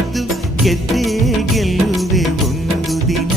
ಇತ್ತು ಗೆದ್ದೇ ಗೆಲ್ಲುವೆ ಒಂದು ದಿನ.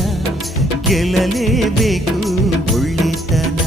ಗೆಲ್ಲಲೇಬೇಕು ಒಳ್ಳೆತನ.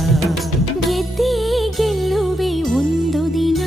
ಗೆದ್ದೇ ಗೆಲ್ಲುವೆ ಒಂದು ದಿನ.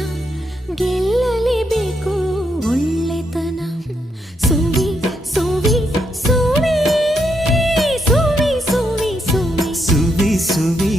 ಗೆಲ್ಲಲೇಬೇಕು ಒಳ್ಳೆತನ. ಸೋವಿ ಸೋವಿ ಸೋವಿ ಸೋವಿ ಸೋವಿ ಸೋವಿ. ಸುವಿ ಸುವಿ